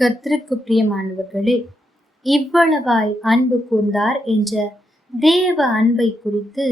கத்திற்கு பிரியமானவர்களே இவ்வளவாய் அன்பு கூர்ந்தார் என்ற தேவ அன்பை குறித்து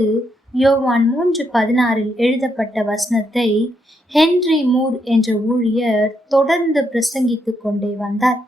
யோவான் மூன்று பதினாறில் எழுதப்பட்ட வசனத்தை ஹென்றி மூர் என்ற ஊழியர் தொடர்ந்து பிரசங்கித்துக் கொண்டே வந்தார்.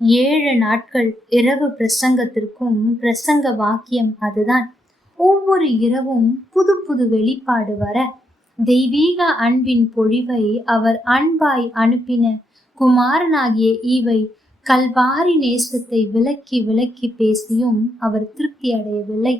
ஏழு நாட்கள் இரவு பிரசங்கத்திற்கும் பிரசங்க வாக்கியம் அதுதான். ஒவ்வொரு இரவும் புது புது வெளிப்பாடு வர தெய்வீக அன்பின் பொழிவை அவர் அன்பாய் அனுப்பின குமாரனாகிய ஈவை கல்வாரி நேசத்தை விலக்கி விலக்கி பேசியும் அவர் திருப்தி அடையவில்லை.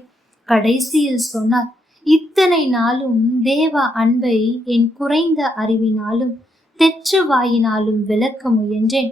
கடைசியில் சொன்னார் இத்தனை நாளும் தேவ அன்பை என் குறைந்த அறிவினாலும் தெற்று வாயினாலும் விளக்க முயன்றேன்.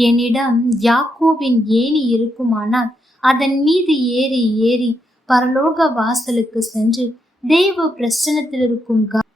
என்னிடம் யாக்கோவின் ஏணி இருக்குமானால் அதன் மீது ஏறி ஏறி பரலோக வாசலுக்கு சென்று தேவ பிரசனத்தில் இருக்கும் கா-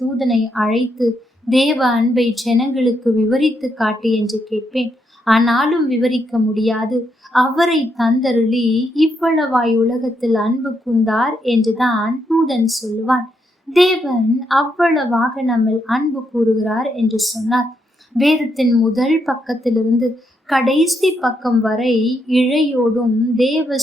தூதனை அழைத்து தேவ அன்பை ஜனங்களுக்கு விவரித்து காட்டு என்று கேட்பேன். ஆனாலும் விவரிக்க முடியாது. அவரை தந்தருளி இவ்வளவாய் உலகத்தில் அன்பு கூந்தார் என்றுதான் தூதன் சொல்லுவான். தேவன் அவ்வளவாக நம்மில் அன்பு கூறுகிறார் என்று சொன்னார். வேதத்தின் முதல் பக்கத்திலிருந்து கடைசி பக்கம் வரை இழையோடும் தேவ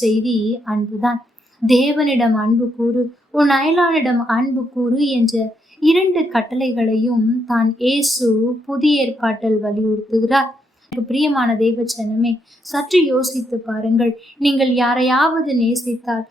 செய்தி அன்புதான். தேவனிடம் அன்பு கூறு உன் அயலானிடம் அன்பு கூறு என்ற இரண்டு கட்டளைகளையும் தான் இயேசு புதிய ஏற்பாட்டில் வலியுறுத்துகிறார். பிரியமான தேவ ஜனமே சற்று யோசித்து பாருங்கள். நீங்கள் யாரையாவது நேசித்தால்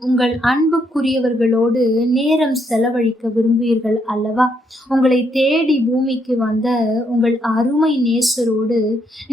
உங்கள் அன்புக்குரியவர்களோடு நேரம் செலவழிக்க விரும்புவீர்கள் அல்லவா? உங்களை தேடி பூமிக்கு வந்த உங்கள் அருமை நேசரோடு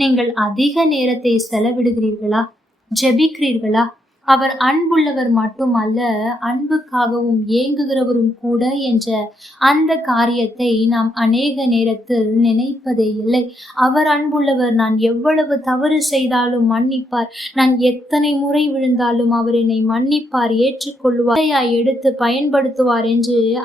நீங்கள் அதிக நேரத்தை செலவிடுகிறீர்களா? ஜெபிக்கிறீர்களா? அவர் அன்புள்ளவர் மட்டுமல்ல அன்புக்காகவும் ஏங்குகிறவரும் கூட என்ற அந்த காரியத்தை நாம் அநேக நேரத்தில் நினைப்பதே இல்லை. அவர் அன்புள்ளவர் நான் எவ்வளவு தவறு செய்தாலும் மன்னிப்பார். நான் எத்தனை முறை விழுந்தாலும் அவர் என்னை மன்னிப்பார் ஏற்றுக்கொள்வார் எடுத்து பயன்படுத்துவார் என்று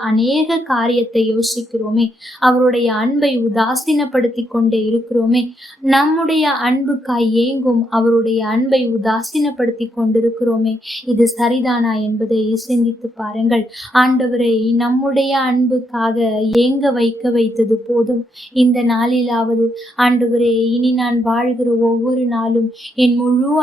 அநேக காரியத்தை யோசிக்கிறோமே. அவருடைய அன்பை உதாசீனப்படுத்தி கொண்டே இருக்கிறோமே. நம்முடைய அன்புக்காய் ஏங்கும் அவருடைய அன்பை உதாசீனப்படுத்தி கொண்டிருக்கிறோம். இது சரிதானா என்பதை சிந்தித்து பாருங்கள். ஆண்டவரை நம்முடைய அன்புக்காக ஏங்க வைக்க வைத்தது போதும். இந்த நாளிலாவது ஆண்டவரே இனி நான் வாழ்கிற ஒவ்வொரு நாளும் என் முழு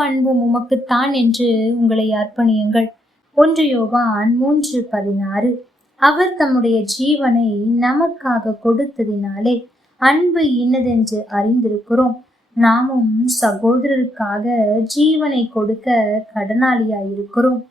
அன்பும் உமக்குத்தான் என்று உங்களை அர்ப்பணியுங்கள். ஒன்று யோவான் மூன்று பதினாறு. அவர் தம்முடைய ஜீவனை நமக்காக கொடுத்ததினாலே அன்பு இன்னதென்று அறிந்திருக்கிறோம். நாமும் சகோதரருக்காக ஜீவனை கொடுக்க கடனாளியா இருக்கிறோம்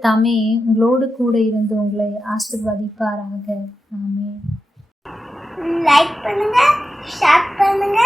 தாமே உங்களோடு கூட இருந்து உங்களை ஆசிர்வதிப்பாராக. ஆமே லைக் பண்ணுங்க ஷேர் பண்ணுங்க.